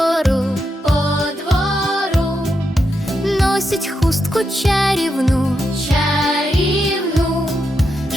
двору, по двору. Носить хустку чарівну, чарівну,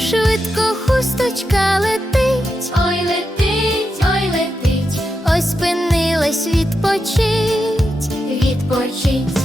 швидко хусточка летить, ой летить, ой летить, ось спинилась, відпочить, відпочить,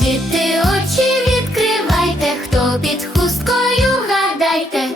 діти очі відкривайте, хто під хусткою гадайте,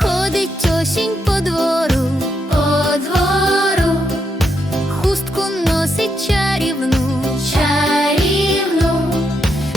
ходить осінь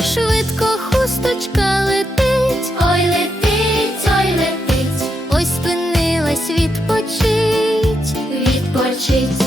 швидко хусточка летить, ой летить, ой летить, ось спинилась відпочить. відпочить.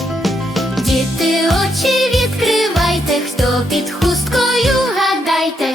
Діти очі відкривайте, хто під хусткою гадайте.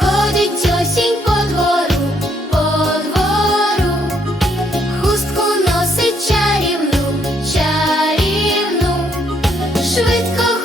Ходить осінь по двору, по двору, хустку носить чарівну, чарівну, швидко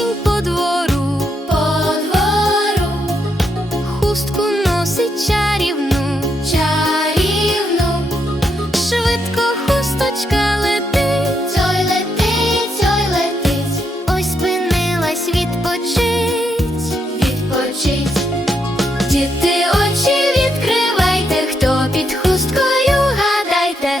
Діти очі відкривайте, хто під хусткою гадайте.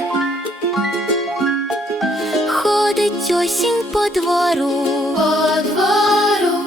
Ходить осінь по двору, По двору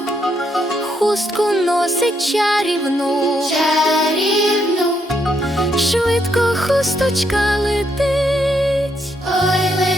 хустку носить чарівну, чарівну, швидко хусточка летить. ой летить,